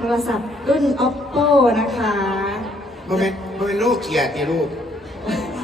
โทรศัพท์รุ่น oppo นะคะ มันเป็นมันเป็นลูกเกียรติลูก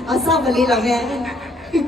เอาซ่อมมาลีเหรอแม่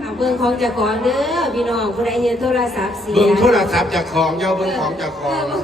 เอาเบิ่งของเจากของเด้อพี่น้องผู้ใดเห็นโทรศัพท์เสียเบิ่งโทรศัพท์จากของเยาเบิ่งของจากขเอองอเบิ่ง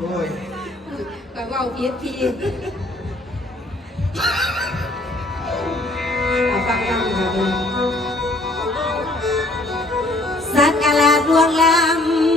โอ้ยก็เว่าเพียทีเอาฟังฟังค่ะเบิ่งสักการะดวงลำ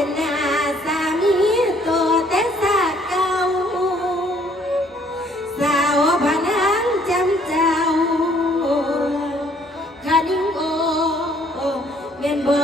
ห็นหน้าสามีตัวแต่สาเก่า สาวพนังจำเจ้าคานิงโอเป็นบ่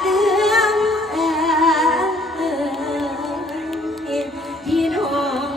เตืองพี่น้อง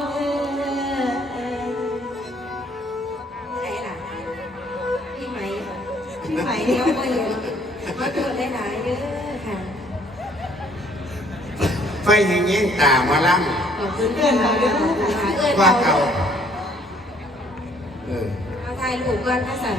เอ่ยไหนล่ะพี่ไหมพี่ไหมเดี๋ยวมาเห็นมาตรวจหลายเด้อค่ะ ไฟแห้งแย่งตามาลั่งขอบคุณเพื่อนเราด้วยขอบคุณค่ะเอื้อนว่าเราเก่า เออ เอาถ่ายรูปก่อนนะสัน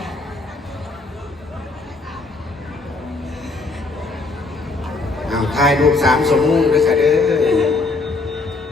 เอาถ่ายรูปสามสมุงด้วยค่ะเด้อ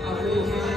ขอบคุณค่ะ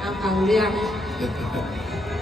เอาฟังเรื่อง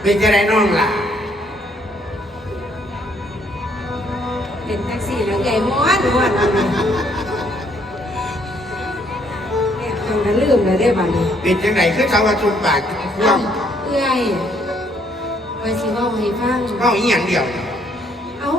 เป็นจะได้น้องล่ะ เป็นแท็กซี่แล้วใหญ่ม้วนม้วน เลยได้บ้านี้เป็นจังไหนคือชาวชุมปากคว่เอื้อยไปสิเว่าให้ฟังำเมาอีหยังเดียว เอ้า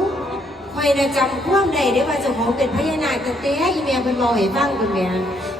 คอยนะจำความใดได้ว่าเจ้าของเป็นพญานาคตั้งแต่อีเมียเป็นบอกให้ฟังเป็นแม่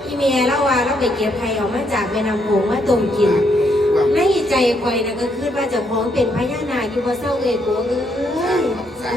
อีเมียเล่าว่าเราไปเก็บไข่ออกมาจากแม่น้ำโขงมาต้มกินในใจคอยนะก็คือว่าเจ้าของเป็นพญานาคอยู่บ่เศร้าเอ่ยกัวเอ้ย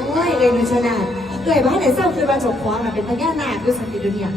โอ้ยเลยนุชนาดเกิดบ้านไหนเศร้าคือบ้านจบควงเป็นพญานาคด้วยสันติดุเนีย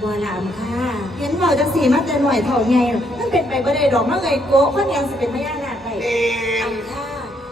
บัวหลามค่ะเห็นบอกจังสีมาแต่หน่อยเท่าไงมันเป็นไปบ่ได้ดอกมาเลยโกะคนยังสิเป็นพญานาคได้เอ็มอำค่ะ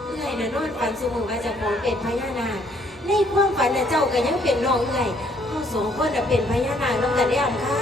เอื้อยนะนอนฝันสมุว่าเจ้าของเป็นพญานาคในความฝันนะเจ้าก็ยังเป็นน้องเอื้อยเขาสองคนน่ะเป็นพญานาคน้องกันได้อำค่ะ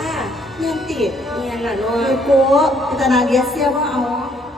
เงินติดเนี่ยล่ะเนาเลยะโกะพิจารณาเลียเสียว่าเอา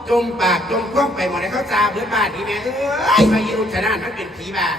จมปากจมคว่ำไปหมดเลยเขาจาเพื่อนบ้านนี่แม่เอ้ยมายีรุชนามันเป็นผีบ้า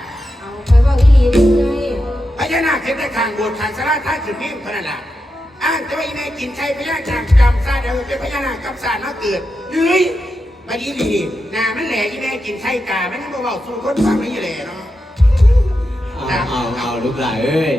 เอาคอยเว่าอีหลีเด้อเอ้ยพญานาคเห็นได้ข้างโบสถ์ข้างสาราท้ายขึ้นนิ่มเท่านั้นแหละอ้างจะว่าอีแม่กินชัยพญานาคกำซาเดียวเป็นพญานาคกำซามาเกิดเฮ้ยมาอีหลีนามันแหล่อีแม่กินชัยกามันยังบ่เบาสู่คนฟังไม่แหล่เนาะเอาเอาเอาลูกหลานเอ้ย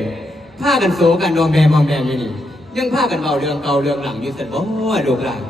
พากันโศกันดอมแบมมอมแบมอยู่นี่ยังพากันเบาเรื่องเก่าเรื่องหลังอยู่สันบ่ลูกหลาน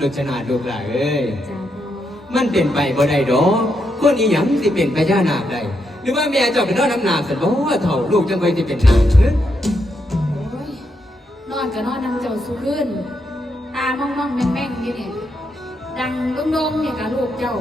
ลูกชนาดลูกหลานเอ้ยมันเป็นไปบ่ได้ดอกคนอีหยังสิเป็นพญานาคได้หรือว่าแม่เจ้าเป็นน้องน้ำหนาสันบ่เถ่าลูกจังไว้สิเป็นนาคเอ้ยโอ้ยนอน ก็นอนนำเจ้าสุขึ้น ตามองมองแม่งแม่งอยู่นี่ดังดุมๆเนี่ยกับลูกเจ้า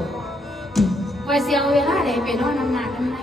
คอยเสียวเวลาใดไปนอนน้ำหนักน้ำไหน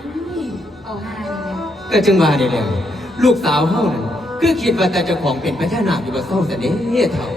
เอาหาเนี่ยก็จึงว่านี่แหละลูกสาวเฮานั่นคือคิดว่าแต่เจ้าของเป็นพญานาคอยู่บ่เศร้าซะเด้เถ่า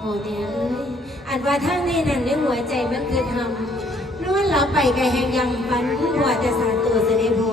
พ่อแม่เอ้ยอันว่าทางในนั้นในหัวใจมันคือทำนอนหลับไปไกแหงยังฝันหัวแต่สารตัวเสด็จพ่อ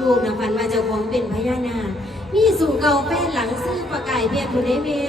ลูกนะฝันว่าเจ้าของเป็นพญานาคมีสูงเก่าแป้นหลังซื้อประกายเพียรผู้ได้แม่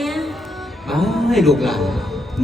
ไอ้ลูกหลาน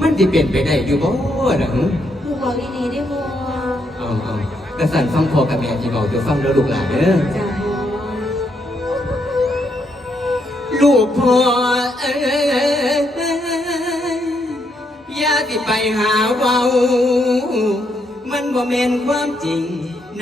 มันสิเป็นไปได้อยู่บ่ล่ะหึลูกบอกอีนี่ได้บ่เอาเอากระสันฟังพ่อกับแม่ที่บอกจะฟังเด้อลูกหลานเด้อจ้าพ่อลูกพ่อเอ้ยอย่าติไปหาเว้ามันบ่แม่นความจริง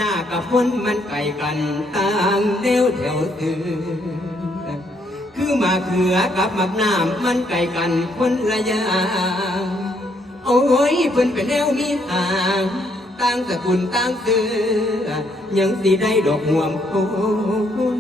หน้ากับคนมันไกลกันต่างแนวแถวตื่นคือมาเขือกับมักน้ำมันไกลกันคนละอย่างโอ้ยเพิ่นเป็นแนวมีต่างต่างสกุลต่างเสือยังสิได้ดอกห่วงโคน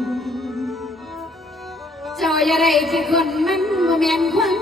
จอย่าได้คิดคนมันบ่แม่นคว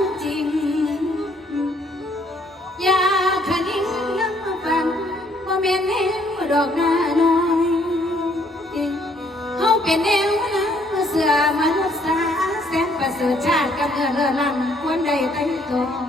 เลิศล้ำควรได้ไต่ตอง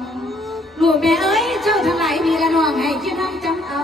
ลูกแม่เอ้ยเจ้าทั้งหลายมีละน้องให้คิดทำจำเอา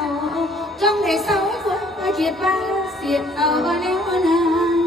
จงได้เศร้าควรคิดว่าเสียเอาแนวนั้น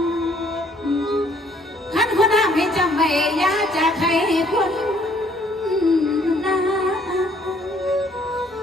ขันคนห้ามให้จำไว้ยาจากใครคนนะ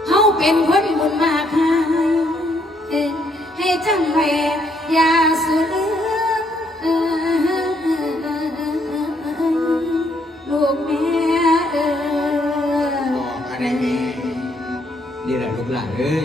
เฮาเป็นคนบุญมากให้ให้จำไว้ยาสูญ เอ้ย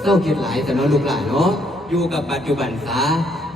เศร้าคิดหลายแต่เนาะลูกหลานเนาะอยู่กับปัจจุบันซา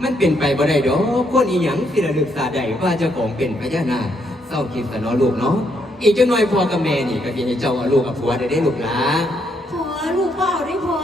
มันเป็นไปบ่ได้ดอกคนอีหยังสิระลึกซาใดว่าเจ้าของเป็นพญานาคเศร้าคิดแต่เนาะลูกเนาะอีกจังหน่อยพ่อกับแม่นี่ก็สิให้เจ้าเอาลูกกับผัวได้ได้ลูกหลานผัวลูกบ่เอาได้ผัว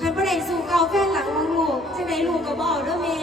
คันบ่ได้สู่เก่าแฟนหลังของลูกจังไดลูกก็บ่เอาเด้อแม่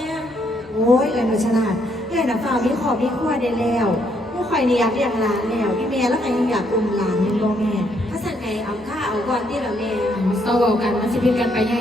โอ้ยเอ็นชนาดเอ็นน่ะฝ่ามีขอบมีขั้วได้แล้วผู้คอยนี่อยากเลี้ยงหลานแล้วพี่แม่แล้วก็ยังอยากอุ้มหลานยังบ่แม่ถ้าสั่นไงเอาข้าเอาก่อนที่ละแม่ เศร้าเอากันมันสิพิกันไปไง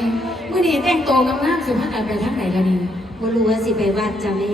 มื่อนี้แต่งตัวงามๆสิพากันไปทางไหนล่ะนี่บ่รู้ว่าสิไปวัดจ้ะแม่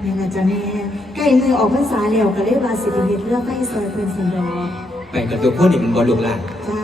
แม่นะจ้ะแม่ใกล้มือออกพรรษาแล้วก็เลยว่าสิไปเฮ็ดเรือไฟซอยเพิ่นสิดอกไปกับตัวคนนี่มันบ่ลูกหลานจ้า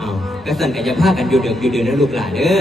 เอากระสันก็จะพากันอยู่เดือกอยู่เดือนนะลูกหลานเด้อ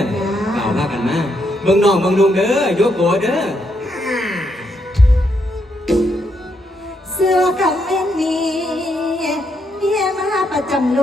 เก่าพากันมาเบิ่งน้องเบิ่งลุงเด้อยกโกเด้อเสื้อกันแม่นนี้เมียมาประจำโล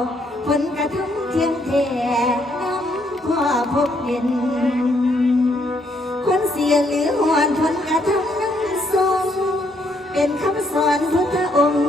กผลกระทำ เทียงแทน้ำพ่อพบเห็น คนเสียหรือหวนผลกระทำนั้นทรงเป็นคำสอนพุทธองค์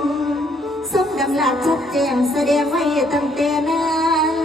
ทรงดำลาชัดแจ้งแสดงไว้ตั้งแต่นั้น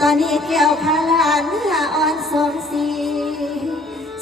ตอนนี้แก้วพาลานเนื้ออ่อนสองสี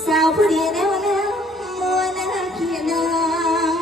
สาวผู้ดีแนวน้ำมัวนาขี้นาง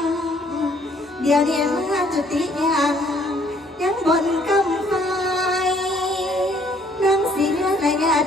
เดี๋ยวนี้มาจุติยัง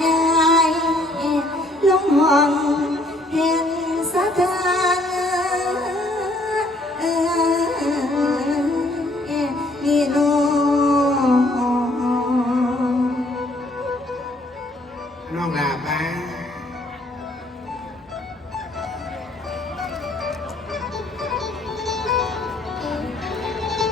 ได้ลงห้อง